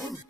Oh!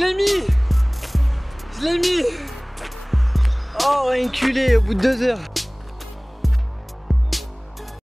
Je l'ai mis. Je l'ai mis. Oh, enculé, au bout de deux heures